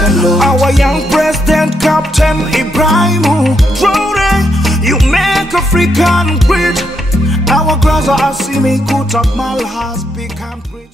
listen, Our young president, Captain Ibrahim Traore, you make African great. Our brother Asimi Kutakmal has become great.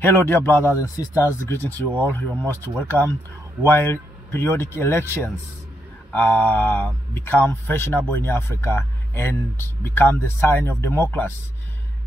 Hello, dear brothers and sisters. Greetings to you all. You are most welcome. While periodic elections uh, become fashionable in Africa and become the sign of democracy,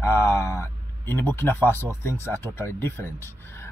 uh, in Burkina Faso, things are totally different.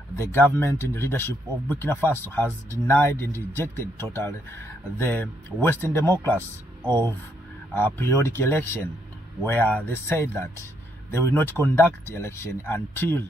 The government and the leadership of Burkina Faso has denied and rejected totally the Western democracy of uh, periodic election, where they said that they will not conduct election until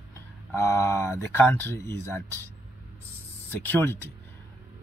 uh, the country is at security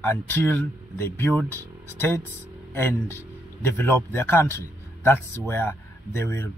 until they build states and develop their country. That's where they will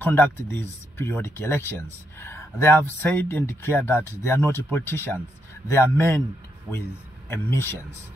conduct these periodic elections. They have said and declared that they are not politicians, they are men with emissions.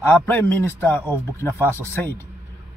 Our Prime Minister of Burkina Faso said,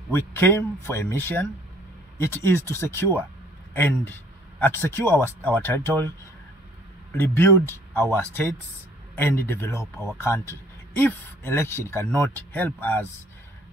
We came for a mission, it is to secure and uh, to secure our, our territory, rebuild our states, and develop our country. If election cannot help us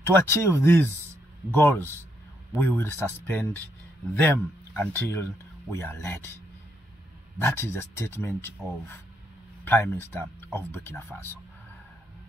to achieve these goals, we will suspend them until we are ready. That is a statement of Prime Minister of Burkina Faso.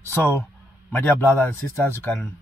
So, my dear brothers and sisters, you can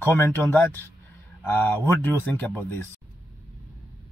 comment on that. Uh, what do you think about this?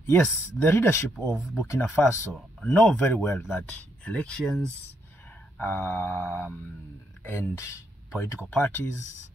Yes, the leadership of Burkina Faso know very well that elections um, and political parties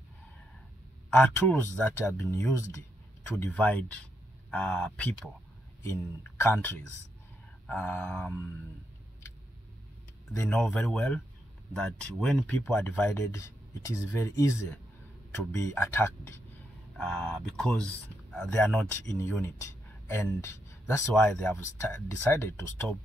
are tools that have been used to divide uh, people in countries. Um, they know very well that when people are divided, it is very easy to be attacked uh, because they are not in unity. And that's why they have decided to stop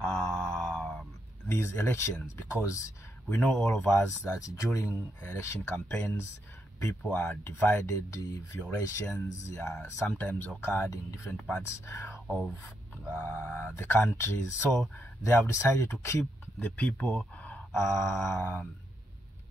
uh, these elections because we know all of us that during election campaigns, people are divided, violations uh, sometimes occurred in different parts of uh, the countries. So they have decided to keep the people uh,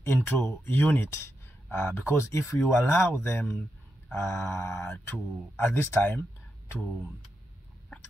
into unity uh, because if you allow them uh, to, at this time, to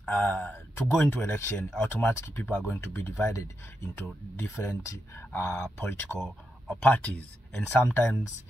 uh, to go into election, automatically people are going to be divided into different political parties, and sometimes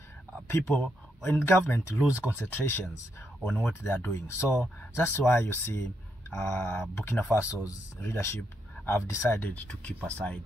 people in government lose concentrations on what they are doing. So that's why you see uh, Burkina Faso's leadership have decided to keep aside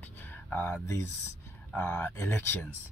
uh, these uh, elections.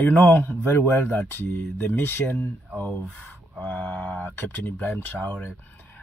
you know very well that the mission of Captain Ibrahim Traore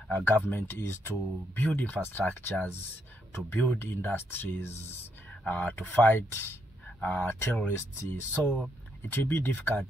uh, government is to build infrastructures, to build industries, uh, to fight uh, terrorists. So it will be difficult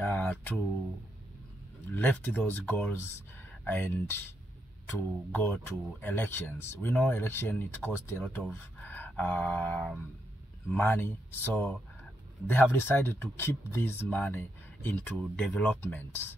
uh, to lift those goals and to go to elections. We know election it costs a lot of um, money, so they have decided to keep this money into development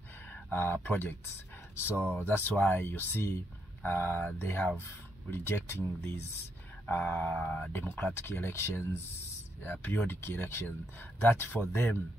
uh, projects. So that's why you see uh, they have rejecting these uh, democratic elections, uh, periodic elections. That for them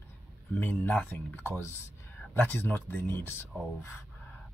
mean nothing because that is not the needs of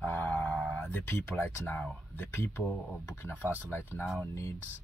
uh, the people right now. The people of Burkina Faso right now needs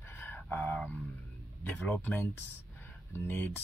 um, development, needs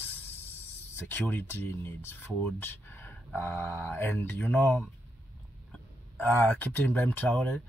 security, needs food, uh, and you know uh, Captain Ibrahim Traore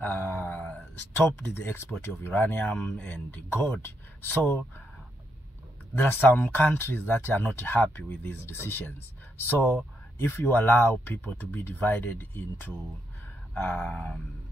uh, stopped the export of uranium and gold. So there are some countries that are not happy with these decisions. So if you allow people to be divided into um,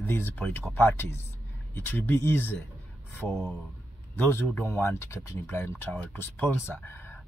these political parties, it will be easy for those who don't want Captain Ibrahim Traore to sponsor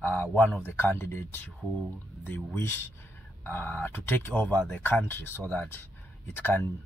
uh, one of the candidates who they wish uh, to take over the country so that it can,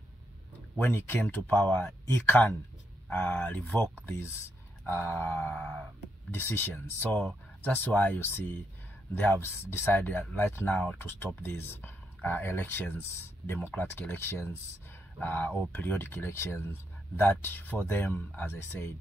when he came to power, he can uh, revoke these uh, decisions. So that's why you see they have decided right now to stop these uh, elections, democratic elections uh, or periodic elections that for them, as I said,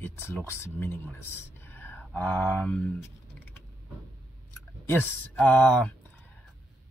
it looks meaningless. Um, yes, uh,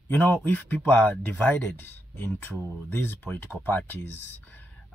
you know, if people are divided into these political parties,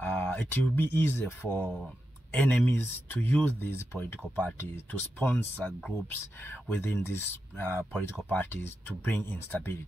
uh, it will be easier for enemies to use these political parties to sponsor groups within these uh, political parties to bring instability.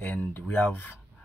And we have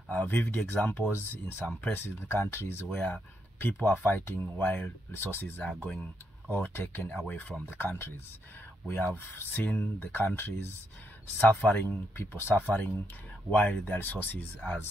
uh, vivid examples in some president countries where people are fighting while resources are going or taken away from the countries. We have seen the countries suffering, people suffering while their resources are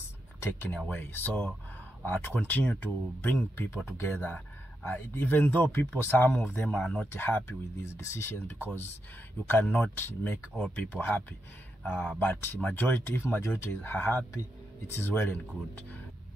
taken away. So uh, to continue to bring people together uh, even though people some of them are not happy with these decisions because you cannot make all people happy. Uh, but majority if majority are happy it is well and good.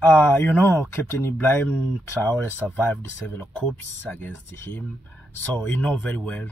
Uh, you know captain ibrahim traore survived several coups against him. So you know very well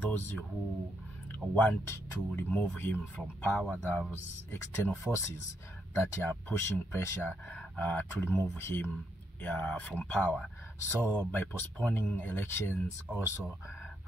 those who want to remove him from power those external forces that are pushing pressure uh, to remove him uh, from power. So by postponing elections also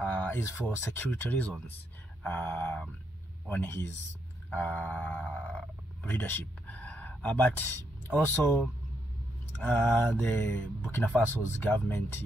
uh, is for security reasons um, on his uh, leadership. Uh, but also uh, the Burkina Faso's government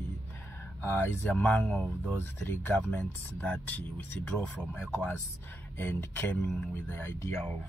uh, is among of those three governments that withdraw from ECOWAS and came with the idea of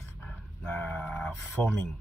forming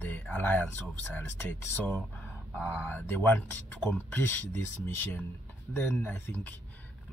the alliance of Sahel states. So uh, they want to complete this mission, then I think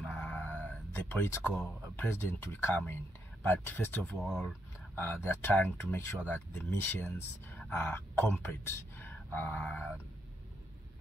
uh, the political president will come in. But first of all, uh, they're trying to make sure that the missions are complete. Uh,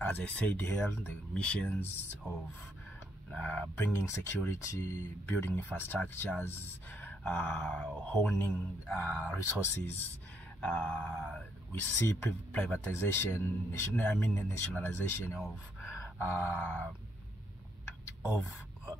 as I said here, the missions of uh, bringing security, building infrastructures, uh, honing resources, we see privatization, I mean nationalization of uh, of uh,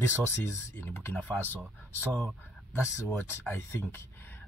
resources in Burkina Faso. So that's what I think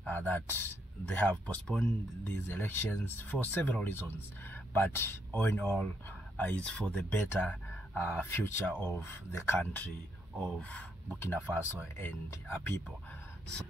uh, that they have postponed these elections for several reasons, but all in all, uh, is for the better uh, future of the country of Burkina Faso and our people. So,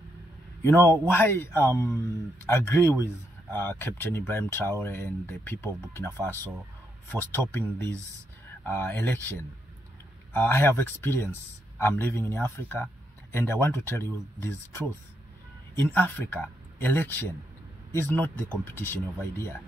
you know why um agree with uh, Captain Ibrahim Traore and the people of Burkina Faso for stopping this uh, election. Uh, I have experience. I'm living in Africa, and I want to tell you this truth. In Africa, election is not the competition of idea.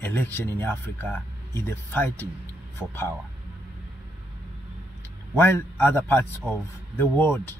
Election in Africa is the fighting for power. While other parts of the world,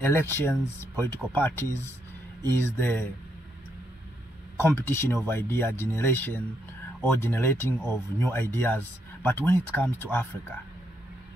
elections, political parties, is the competition of idea generation or generating of new ideas. But when it comes to africa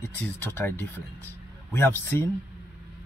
it is totally different. We have seen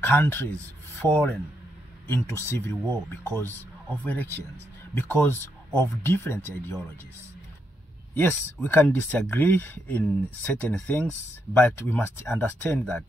countries fallen into civil war because of elections because of different ideologies. Yes we can disagree in certain things but we must understand that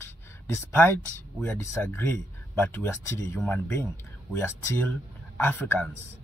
despite we are disagree but we are still a human being. We are still Africans.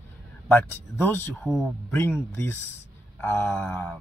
But those who bring this uh,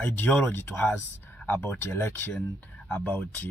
ideology to us about election, about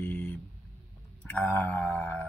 uh,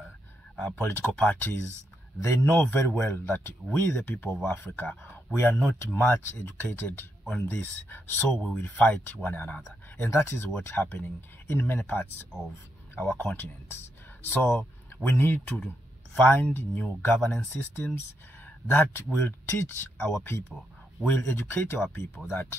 uh, political parties, they know very well that we, the people of Africa, we are not much educated on this, so we will fight one another. And that is what's happening in many parts of our continent. So we need to find new governance systems that will teach our people, will educate our people that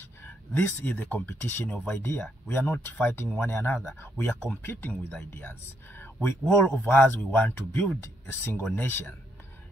this is the competition of idea. We are not fighting one another. We are competing with ideas. We all of us we want to build a single nation.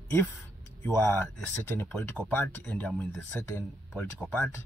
If you are a certain political party and I'm in the certain political party,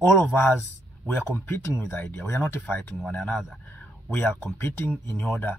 all of us we are competing with idea. We are not fighting one another. We are competing in order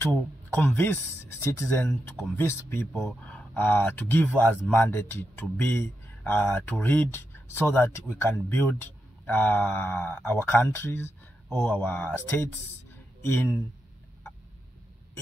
to convince citizens, to convince people, uh, to give us mandate to be, uh, to read so that we can build uh, our countries or our states in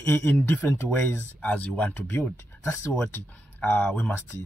in different ways as you want to build. That's what uh, we must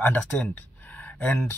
understand. And,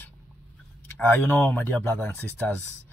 uh, you know, my dear brothers and sisters,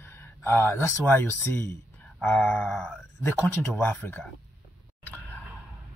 uh, that's why you see the continent of Africa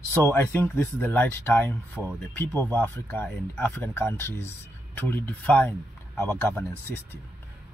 So I think this is the right time for the people of Africa and African countries to redefine our governance system.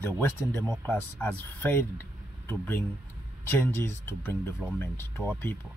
The Western democracy has failed to bring changes, to bring development to our people.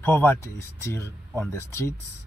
Poverty is still on the streets,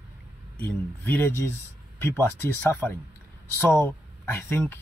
in villages, people are still suffering. So I think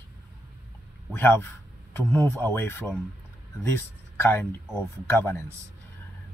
we have to move away from this kind of governance.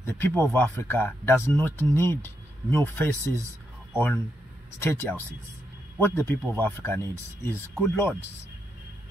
The people of Africa does not need new faces on state houses. What the people of Africa needs is good roads,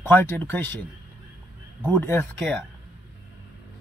quality education, good health care,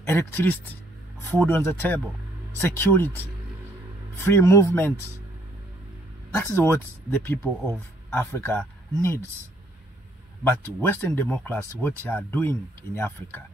electricity, food on the table, security, free movement. That is what the people of Africa needs. But Western democrats, what they are doing in Africa,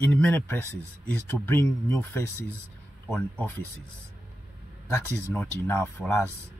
in many places, is to bring new faces on offices. That is not enough for us.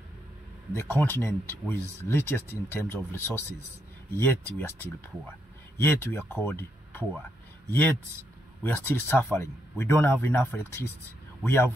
The continent with richest in terms of resources, yet we are still poor. Yet we are called poor. Yet we are still suffering. We don't have enough electricity. We have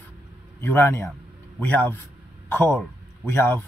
uranium. We have coal. We have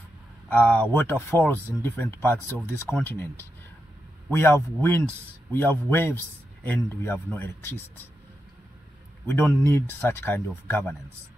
uh, waterfalls in different parts of this continent. We have winds. We have waves. And we have no electricity. We don't need such kind of governance.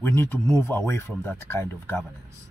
We need to move away from that kind of governance.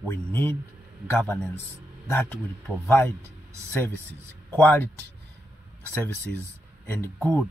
We need governance that will provide services, quality services, and good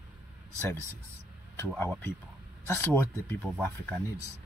services to our people. That's what the people of Africa needs.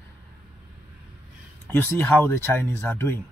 You see how the Chinese are doing.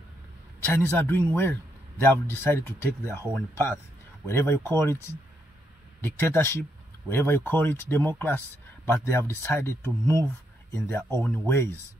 Chinese are doing well. They have decided to take their own path. Wherever you call it dictatorship, wherever you call it democracy, but they have decided to move in their own ways.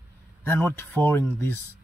They're not following this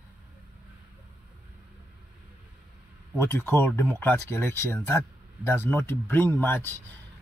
what we call democratic elections. That does not bring much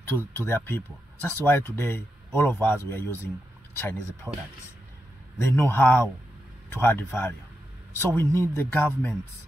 to, to their people. That's why today all of us we are using Chinese products. They know how to add value. So we need the governments,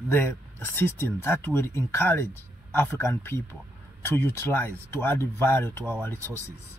the system that will encourage African people to utilize, to add value to our resources,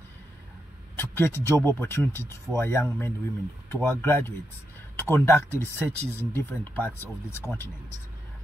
to create job opportunities for our young men and women, to our graduates, to conduct researches in different parts of this continent.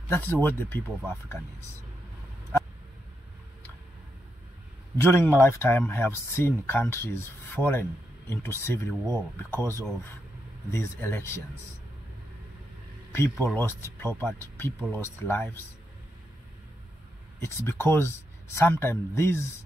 That is what the people of Africa needs. During my lifetime, I have seen countries fallen into civil war because of these elections. People lost property, people lost lives. It's because sometimes these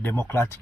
democratic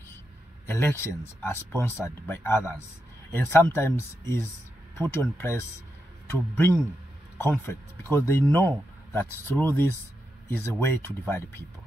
elections are sponsored by others and sometimes is put on place to bring conflict because they know that through this is a way to divide people.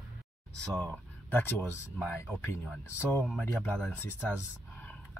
So that was my opinion. So my dear brothers and sisters,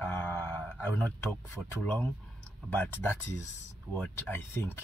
uh, I will not talk for too long, but that is what I think.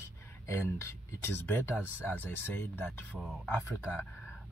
And it is better, as, as I said, that for Africa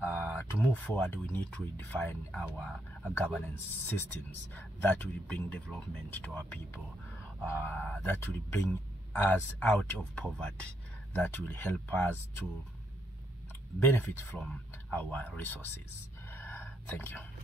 uh, to move forward, we need to redefine our, our governance systems that will bring development to our people, uh, that will bring us out of poverty, that will help us to benefit from our resources. Thank you.